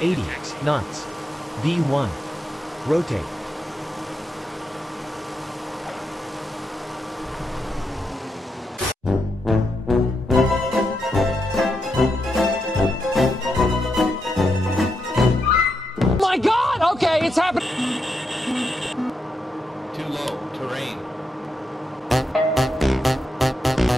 80 knots. V1. Rotate.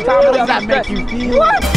It down. that make you feel? Eighty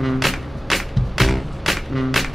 Mm-hmm. mm-hmm.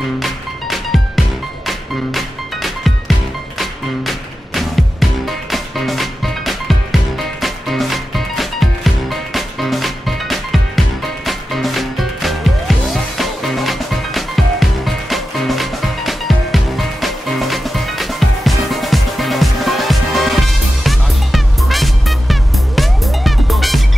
mm-hmm. mm-hmm.